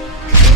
Ugh.